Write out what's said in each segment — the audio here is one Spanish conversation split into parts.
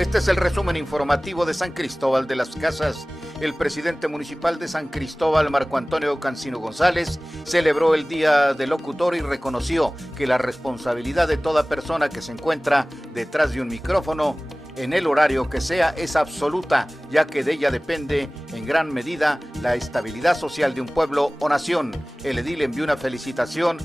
Este es el resumen informativo de San Cristóbal de las Casas. El presidente municipal de San Cristóbal, Marco Antonio Cancino González, celebró el Día del Locutor y reconoció que la responsabilidad de toda persona que se encuentra detrás de un micrófono en el horario que sea es absoluta, ya que de ella depende en gran medida la estabilidad social de un pueblo o nación. El edil envió una felicitación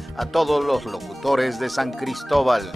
a todos los locutores de San Cristóbal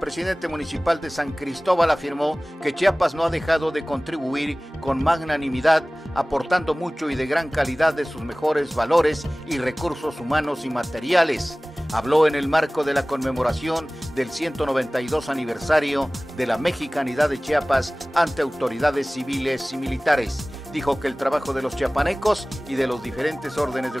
presidente municipal de San Cristóbal afirmó que Chiapas no ha dejado de contribuir con magnanimidad, aportando mucho y de gran calidad de sus mejores valores y recursos humanos y materiales. Habló en el marco de la conmemoración del 192 aniversario de la mexicanidad de Chiapas ante autoridades civiles y militares dijo que el trabajo de los chiapanecos y de los diferentes órdenes de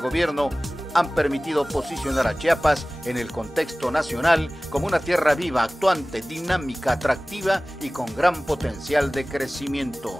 gobierno han permitido posicionar a Chiapas en el contexto nacional como una tierra viva, actuante, dinámica, atractiva y con gran potencial de crecimiento.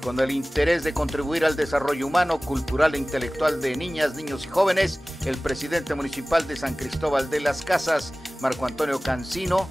con el interés de contribuir al desarrollo humano, cultural e intelectual de niñas, niños y jóvenes, el presidente municipal de San Cristóbal de las Casas, Marco Antonio Cancino,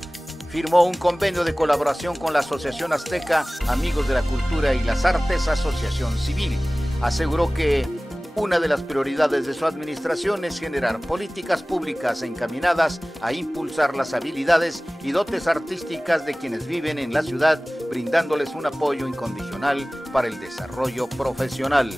firmó un convenio de colaboración con la Asociación Azteca Amigos de la Cultura y las Artes, Asociación Civil. Aseguró que una de las prioridades de su administración es generar políticas públicas encaminadas a impulsar las habilidades y dotes artísticas de quienes viven en la ciudad, brindándoles un apoyo incondicional para el desarrollo profesional.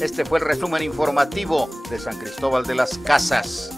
Este fue el resumen informativo de San Cristóbal de las Casas.